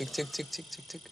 Tık tık tık tık tık tık.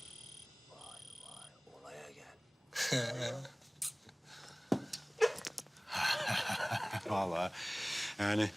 Vallahi yani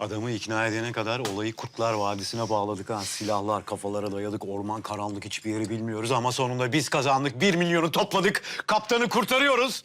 adamı ikna edene kadar olayı Kurtlar Vadisi'ne bağladık ha. Silahlar kafalara dayadık, orman karanlık hiçbir yeri bilmiyoruz ama sonunda biz kazandık. Bir milyonu topladık, kaptanı kurtarıyoruz.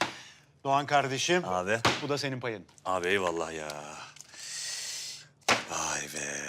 Doğan kardeşim, Abi. bu da senin payın. Abi eyvallah ya. Vay be.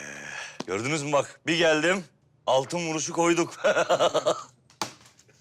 Gördünüz mü bak bir geldim altın vuruşu koyduk.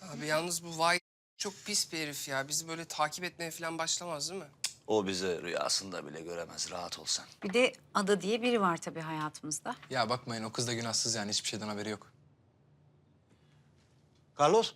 Abi yalnız bu vay çok pis bir herif ya. Bizi böyle takip etmeye falan başlamaz değil mi? o bizi rüyasında bile göremez rahat ol sen. Bir de Ada diye biri var tabii hayatımızda. Ya bakmayın o kız da günahsız yani hiçbir şeyden haberi yok. Carlos,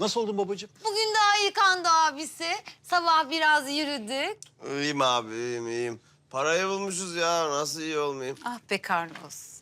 nasıl oldun babacığım? Bugün daha yıkandı abisi. Sabah biraz yürüdük. İyiyim abi, iyiyim, iyiyim. Parayı bulmuşuz ya, nasıl iyi olmayayım? Ah be Carlos.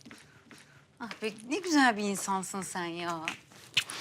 Ah be ne güzel bir insansın sen ya.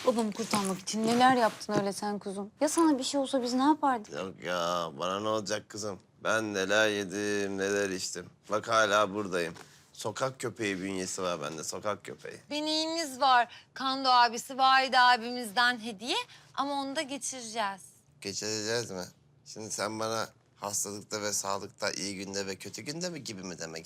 Babamı kurtarmak için neler yaptın öyle sen kuzum. Ya sana bir şey olsa biz ne yapardık? Yok ya, bana ne olacak kızım? Ben neler yedim, neler içtim. Bak hala buradayım. Sokak köpeği bünyesi var bende, sokak köpeği. Beniğimiz var. Kando abisi Vahide abimizden hediye. Ama onu da geçireceğiz. Geçireceğiz mi? Şimdi sen bana hastalıkta ve sağlıkta iyi günde ve kötü günde mi gibi mi demek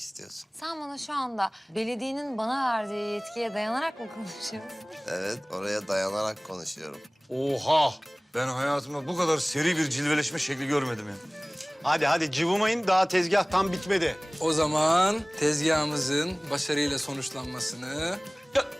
istiyorsun? Sen bana şu anda belediyenin bana verdiği yetkiye dayanarak mı konuşuyorsun? Evet, oraya dayanarak konuşuyorum. Oha! Ben hayatımda bu kadar seri bir cilveleşme şekli görmedim ya. Hadi hadi cıvımayın, daha tezgah tam bitmedi. O zaman tezgahımızın başarıyla sonuçlanmasını...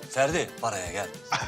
Ferdi paraya gel.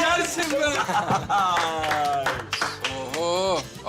Gelsin be!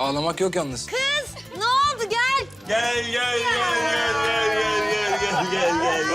Ağlamak yok yalnız. Kız ne oldu gel. Gel gel gel gel gel gel gel gel gel.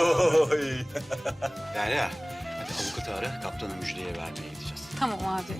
Oy. Derya, hadi avukatı ara, kaptanı müjdeye vermeye gideceğiz. Tamam abi.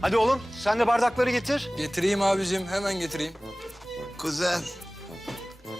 Hadi oğlum, sen de bardakları getir. Getireyim abicim, hemen getireyim. Güzel.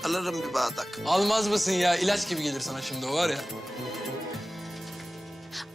Alırım bir bardak. Almaz mısın ya? İlaç gibi gelir sana şimdi o var ya.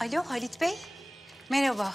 Alo Halit Bey. Merhaba.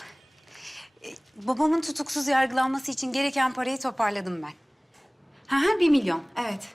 Ee, babamın tutuksuz yargılanması için gereken parayı toparladım ben. Ha ha bir milyon evet.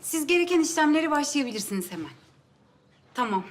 Siz gereken işlemlere başlayabilirsiniz hemen. Tamam.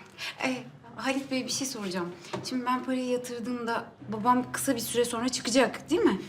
Ee, Halit Bey bir şey soracağım. Şimdi ben parayı yatırdığımda babam kısa bir süre sonra çıkacak değil mi?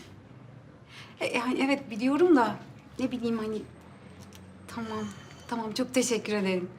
E, yani evet biliyorum da ne bileyim hani... Tamam, tamam çok teşekkür ederim.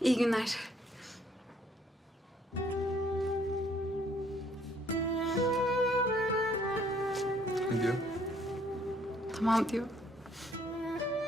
İyi günler. Ne diyor? Tamam diyor.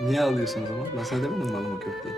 Niye ağlıyorsun o zaman? Ben sana demedim mi ağlamak yok diye?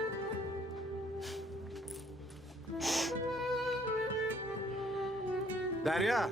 Derya,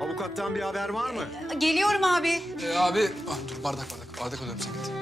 avukattan bir haber var mı? Geliyorum abi. Ee, abi, ah, dur bardak bardak. Bardak alıyorum sen git.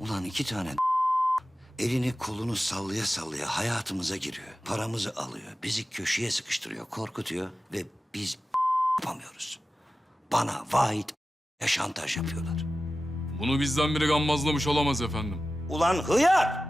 Ulan iki tane elini kolunu sallaya sallaya hayatımıza giriyor. Paramızı alıyor, bizi köşeye sıkıştırıyor, korkutuyor ve biz yapamıyoruz. Bana vahit şantaj yapıyorlar. Bunu bizden biri gammazlamış olamaz efendim. Ulan hıyar!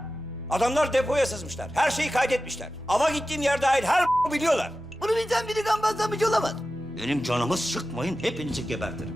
Adamlar depoya sızmışlar. Her şeyi kaydetmişler. Ava gittiğim yer dahil her biliyorlar. Bunu bizden biri gambazlamış olamaz. Benim canımı sıkmayın, hepinizi gebertirim.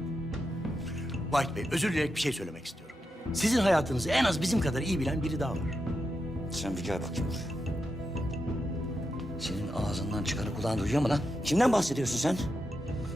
White Bey, özür dileyerek bir şey söylemek istiyorum. Sizin hayatınızı en az bizim kadar iyi bilen biri daha var. Sen bir gel bakayım buraya. Senin ağzından çıkanı kulağın duyuyor mu lan? Kimden bahsediyorsun sen?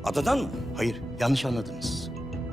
Adadan mı? Hayır, yanlış anladınız.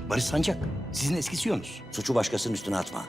Barış Sancak, sizin eski CEO'nuz. Suçu başkasının üstüne atma.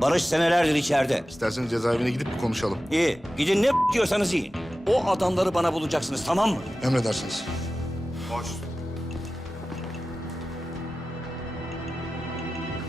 Barış senelerdir içeride. İsterseniz cezaevine gidip konuşalım. İyi, gidin ne diyorsanız yiyin. O adamları bana bulacaksınız, tamam mı? Emredersiniz.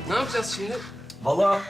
Ne yapacağız şimdi? Vallahi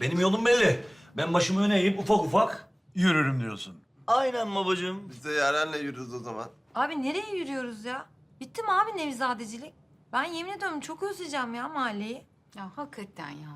benim yolum belli. Ben başımı öne eğip ufak ufak Yürürüm diyorsun. Aynen babacığım. Biz de Yaren'le yürüdük o zaman. Abi nereye yürüyoruz ya? Bitti mi abi nevzadecilik? Ben yemin ediyorum çok özleyeceğim ya mahalleyi. Ya hakikaten ya.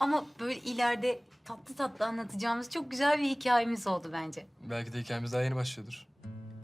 Ama böyle ileride tatlı tatlı anlatacağımız çok güzel bir hikayemiz oldu bence. Belki de hikayemiz daha yeni başlıyordur.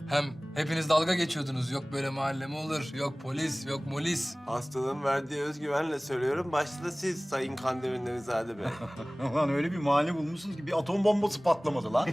Hem hepiniz dalga geçiyordunuz. Yok böyle mahalle mi olur? Yok polis, yok molis. Hastalığın verdiği özgüvenle söylüyorum. Başta da siz Sayın Kandemir Nevzade Bey. Ulan öyle bir mahalle bulmuşsunuz ki bir atom bombası patlamadı lan.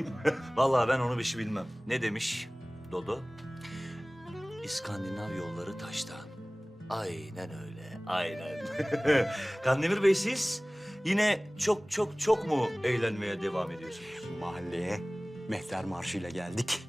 Vallahi ben onu bir şey bilmem. Ne demiş Dodo? İskandinav yolları taştan. Aynen öyle, aynen. Kandemir Bey siz yine çok çok çok mu eğlenmeye devam ediyorsunuz? Mahalleye Mehter Marşı'yla geldik.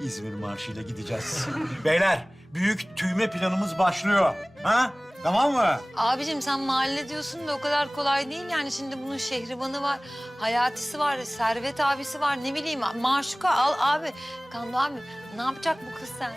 İzmir Marşı'yla gideceğiz. Beyler, büyük tüyme planımız başlıyor. Ha? Tamam mı? Abicim sen mahalle diyorsun da o kadar kolay değil yani. Şimdi bunun şehribanı var, hayatisi var, servet abisi var. Ne bileyim maşuka al abi. Kandu abi ne yapacak bu kız sen?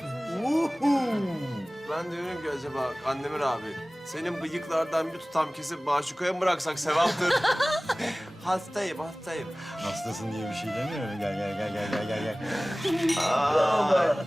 Ben diyorum ki acaba Kandemir abi, senin bıyıklardan bir tutam kesip maşukaya mı bıraksak sevaptır? hastayım, hastayım. Hastasın diye bir şey demiyor. Gel gel gel gel gel gel. gel.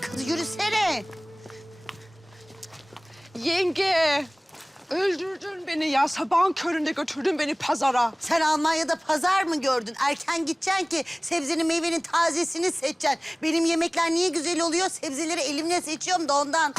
Kız yürüsene. Yenge. Öldürdün beni ya. Sabahın köründe götürdün beni pazara. Sen Almanya'da pazar mı gördün? Erken gideceksin ki sebzenin meyvenin tazesini seçeceksin. Benim yemekler niye güzel oluyor? Sebzeleri elimle seçiyorum da ondan.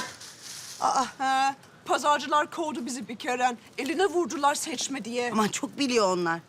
Aa, He, pazarcılar kovdu bizi bir kere. Eline vurdular seçme diye. aman çok biliyor onlar.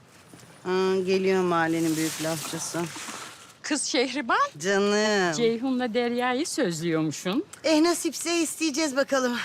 Aa, geliyor mahallenin büyük lafçısı. Kız Şehriban. Canım. Ceyhun'la Derya'yı sözlüyormuşsun. eh nasipse isteyeceğiz bakalım.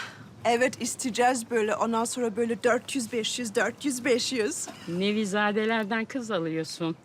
Evet isteyeceğiz böyle. Ondan sonra böyle 400 500 400 500. Nevizadelerden kız alıyorsun.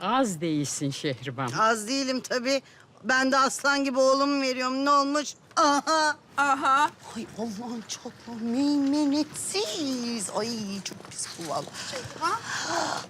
Az değilsin Şehriban. Az değilim tabii. Ben de aslan gibi oğlum veriyorum. Ne olmuş? Aha. Aha. Ay Allah'ın çatlı meymenetsiz. Ay çok pis bu vallahi.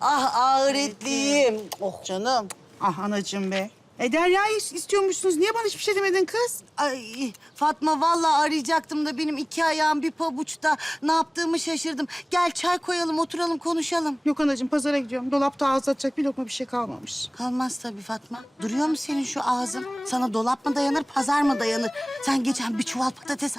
Ah ağır etliyim. Oh canım. Ah anacığım be. E Derya'yı istiyormuşsunuz. Niye bana hiçbir şey demedin kız? Ay Fatma vallahi arayacaktım da benim iki ayağım bir pabuçta. Ne yaptığımı şaşırdım. Gel çay koyalım oturalım konuşalım. Yok anacığım pazara gidiyorum. Dolapta ağız atacak bir lokma bir şey kalmamış. Kalmaz tabii Fatma. Duruyor mu senin şu ağzın? Sana dolap mı dayanır, pazar mı dayanır? Sen geçen bir çuval patates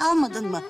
almadın mı?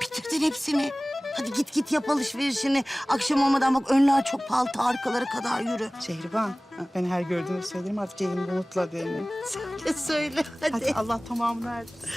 Bitirdin hepsini. Hadi git git yap alışverişini. Akşam olmadan bak önler çok pahalı ta arkalara kadar yürü. Şehriban, ben her gördüğümü söylerim artık Ceyhun'u unutla beni. Söyle söyle hadi. Hadi Allah tamamını ersin.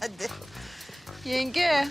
Hadi. Yenge.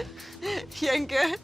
Yenge.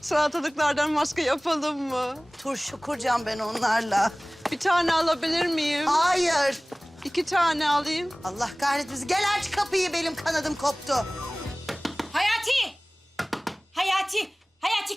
Salatalıklardan maske yapalım mı? Turşu kuracağım ben onlarla. Bir tane alabilir miyim? Hayır. İki tane alayım. Allah kahretmesin. Gel aç kapıyı benim kanadım koptu.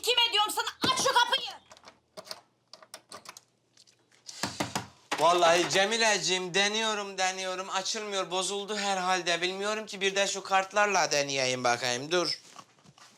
Kime diyorum sana aç şu kapıyı! Vallahi Cemileciğim deniyorum deniyorum açılmıyor bozuldu herhalde bilmiyorum ki bir de şu kartlarla deneyeyim bakayım dur.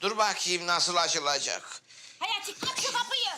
Dur bakayım nasıl açılacak. Hayati aç şu kapıyı!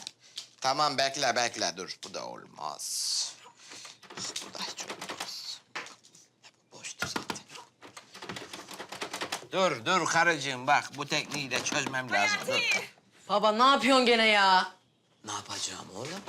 Tamam bekle bekle dur bu da olmaz. Bu da hiç olmaz. Boştu zaten. Dur dur karıcığım bak bu tekniği de çözmem lazım. Dur. Baba ne yapıyorsun gene ya? Ne yapacağım oğlum?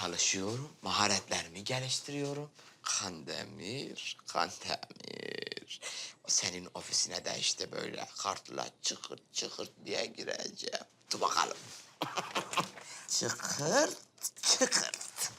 Çalışıyorum, maharetlerimi geliştiriyorum. Kandemir, Kandemir. Senin ofisine de işte böyle kartla çıkırt çıkırt diye gireceğim. Dur bakalım. çıkırt, çıkırt.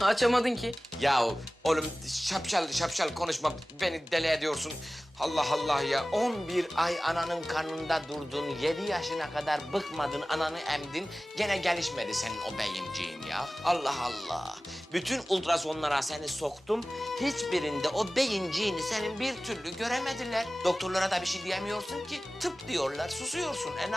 Açamadın ki. Ya oğlum şapşal şapşal konuşma beni deli ediyorsun. Allah Allah ya 11 ay ananın karnında durdun, 7 yaşına kadar bıkmadın, ananı emdin. Gene gelişmedi senin o beyinciğin ya. Allah Allah. Bütün ultrasonlara seni soktum. Hiçbirinde o beyinciğini senin bir türlü göremediler. Doktorlara da bir şey diyemiyorsun ki. Tıp diyorlar, susuyorsun. E ne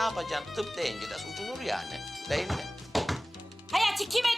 yapacaksın? Tıp deyince de susulur yani. Değil mi? Hayati kime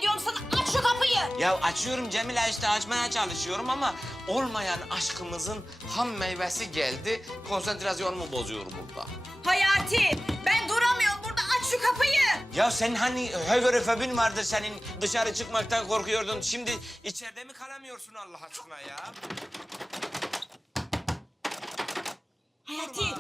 Ya açıyorum Cemile işte açmaya çalışıyorum ama olmayan aşkımızın ham meyvesi geldi. Konsantrasyonumu bozuyor burada. Hayati! Ben duramıyorum burada aç şu kapıyı! Ya senin hani höveröfobin vardı senin dışarı çıkmaktan korkuyordun. Şimdi içeride mi kalamıyorsun Allah aşkına ya? Hayati!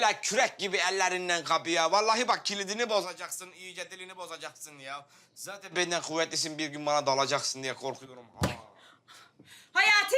Öyle kürek gibi ellerinden kapıya. Vallahi bak kilidini bozacaksın, iyice dilini bozacaksın ya. Zaten benden kuvvetlisin bir gün bana dalacaksın diye korkuyorum. Ha. Hayati!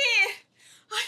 Ay,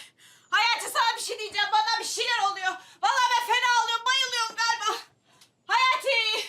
Hayati sana bir şey diyeceğim. Bana bir şeyler oluyor. Vallahi ben fena oluyorum. Bayılıyorum galiba. Hayati!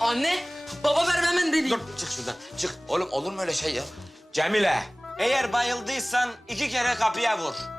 Anne, baba ver hemen deli. Dur çık şuradan çık. Oğlum olur mu öyle şey ya? Cemile eğer bayıldıysan iki kere kapıya vur.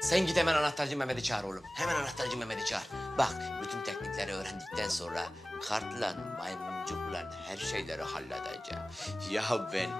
Sen git hemen anahtarcı Mehmet'i çağır oğlum. Hemen anahtarcı Mehmet'i çağır. Bak bütün teknikleri öğrendikten sonra kartla, maymuncukla her şeyleri halledeceğim. Ya ben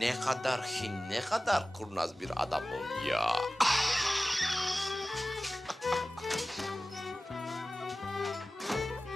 ne kadar hin, ne kadar kurnaz bir adamım ya.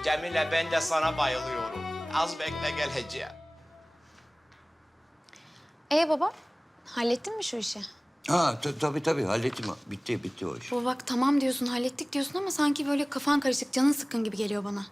Cemile ben de sana bayılıyorum. Az bekle geleceğim. Ee baba, hallettin mi şu işi? Ha ta- tabii tabii hallettim. Bitti bitti o iş. Baba bak tamam diyorsun, hallettik diyorsun ama sanki böyle kafan karışık, canın sıkkın gibi geliyor bana.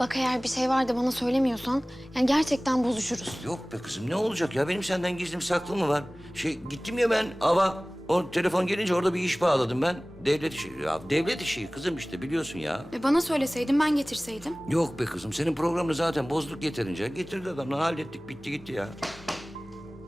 Bak eğer bir şey var da bana söylemiyorsan, yani gerçekten bozuşuruz. Yok be kızım ne olacak ya benim senden gizlim saklı mı var? Şey gittim ya ben ava o telefon gelince orada bir iş bağladım ben. Devlet işi ya devlet işi kızım işte biliyorsun ya. E bana söyleseydin, ben getirseydim. Yok be kızım senin programını zaten bozduk yeterince. Getirdi adamla hallettik bitti gitti ya.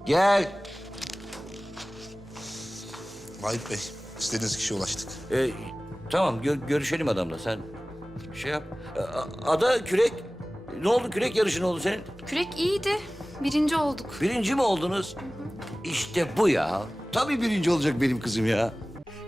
Gel. Vahit Bey, istediğiniz kişiye ulaştık. Ee, tamam gö- görüşelim adamla sen şey yap. A- Ada kürek ne oldu kürek yarışı ne oldu senin? Kürek iyiydi, birinci olduk. Birinci mi oldunuz? İşte bu ya. Tabii birinci olacak benim kızım ya.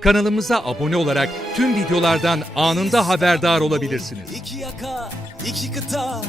Kanalımıza abone olarak tüm videolardan anında haberdar olabilirsiniz. İki yaka, iki kıta,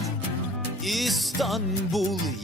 İstanbul,